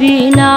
বিনা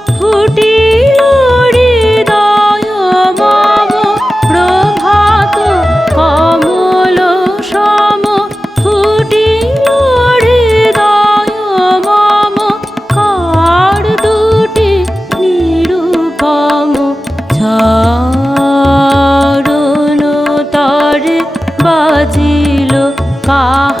का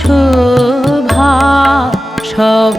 শোভা, সব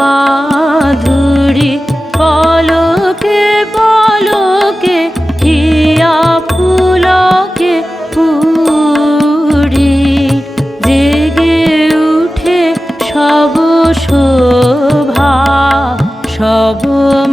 মাধুরী, পলকে পলকে, হিয়া ফুলকে পুরি জেগে উঠে সব শোভা, সব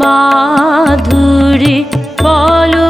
মাধুরী পল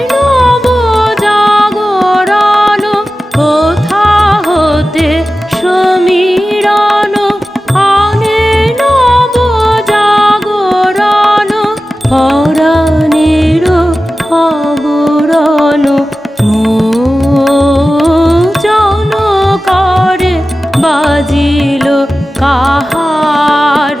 কাহার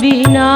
বিনা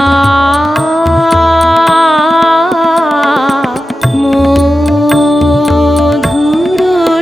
মধুর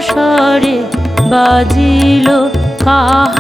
স্বরে বাজিল কাহার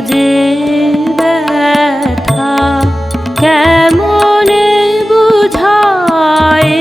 যে ব্যথা কেমন বুঝায়?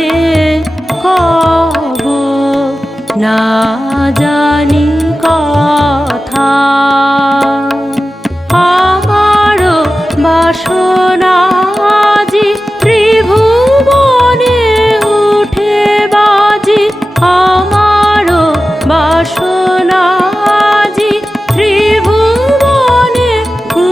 কব না জানি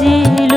বাজিল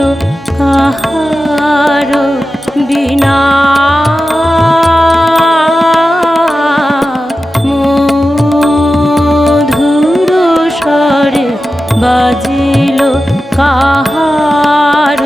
কাহার বিনা। মধুর স্বরে বাজিল কাহার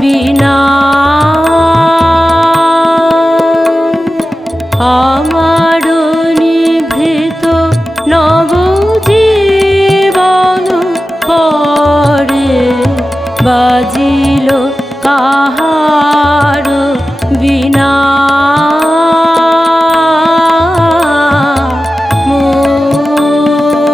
বিনা।